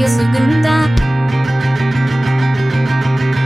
しすぐ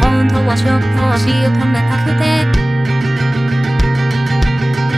本当はちょっと足を止めたくて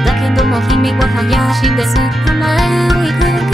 だけども君は林ですえを行く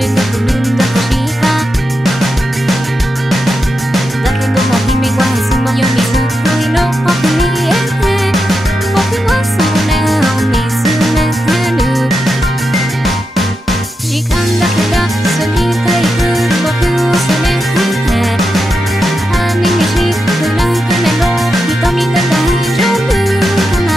family, but for me.